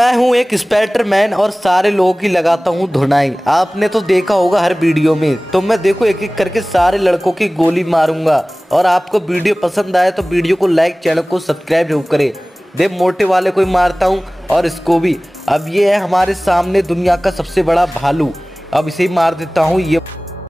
मैं हूँ एक स्पाइडरमैन और सारे लोगों की लगाता हूँ धुनाई। आपने तो देखा होगा हर वीडियो में। तो मैं देखो एक एक करके सारे लड़कों की गोली मारूँगा। और आपको वीडियो पसंद आए तो वीडियो को लाइक, चैनल को सब्सक्राइब ज़रूर करें। देव मोटे वाले को ही मारता हूँ और इसको भी। अब ये है हमारे सामने दुनिया का सबसे बड़ा भालू। अब इसे ही मार देता हूँ, ये